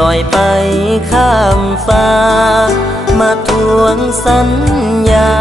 ลอยไปข้ามฟ้า มาทวงสัญญา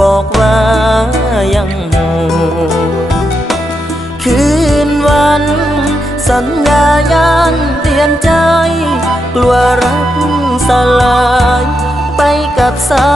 บอกว่ายังหงคืนวัน สัญญายานเตียนใจ กลัวรักสลาย ไปกับสา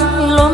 ยลม